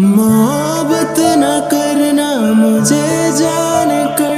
मोहब्बत न करना मुझे जान कर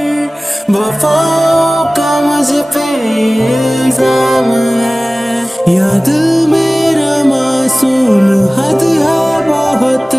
वफाओं का मुझ पे इल्ज़ाम है। याद मेरा मासूम हद है बहुत,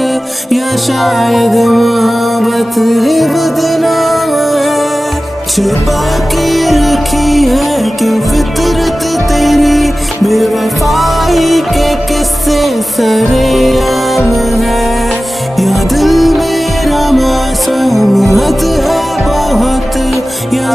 या शायद मोहब्बत ही बदनाम है। छुपा के रखी है क्यों फितरत तेरी? बेवफा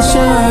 sunshine